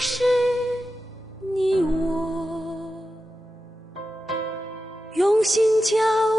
是你我。用心交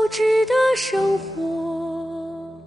织的生活，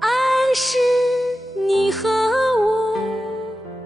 爱是你和我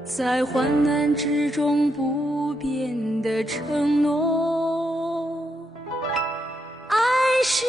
在患难之中不变的承诺，爱是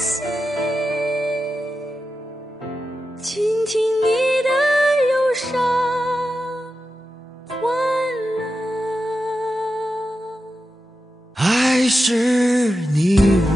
心倾听你的忧伤欢乐。爱是你我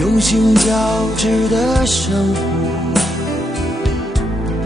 用心交织的生活，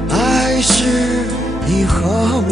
爱是你和我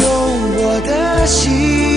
用我的心。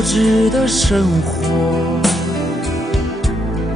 交织的生活，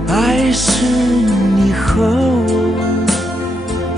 爱是你和我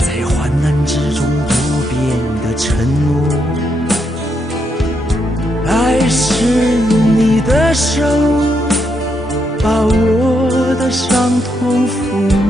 在患难之中不变的承诺，爱是你的手把我的伤痛抚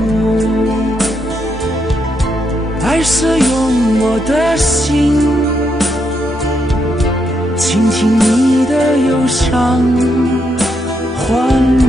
摸。爱是用我的心倾听你忧伤欢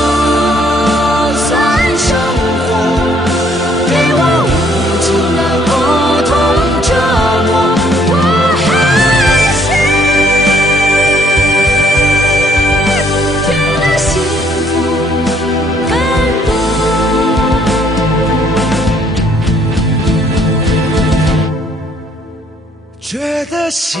的幸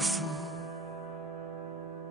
福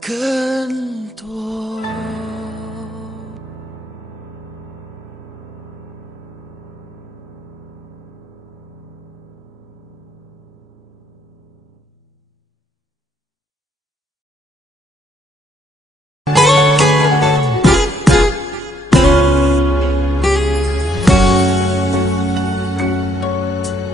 更多。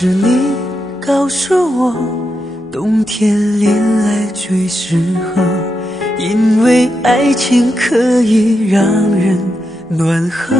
是你告诉我，冬天恋爱最适合，因为爱情可以让人暖和。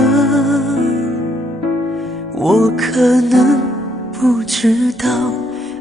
我可能不知道，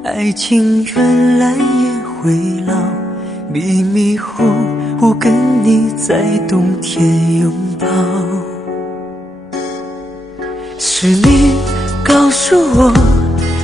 爱情原来也会老，迷迷糊糊跟你在冬天拥抱。是你告诉我，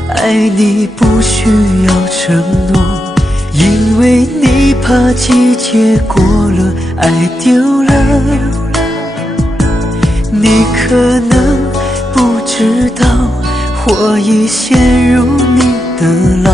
爱你不需要承诺，因为你怕季节过了，爱丢了。你可能不知道，我已陷入你的牢。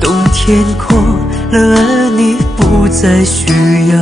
冬天过了，而你不再需要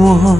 我。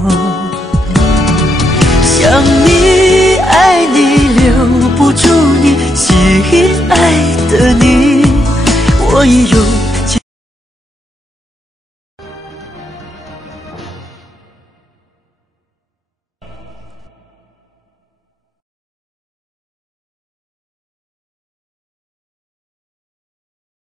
想你，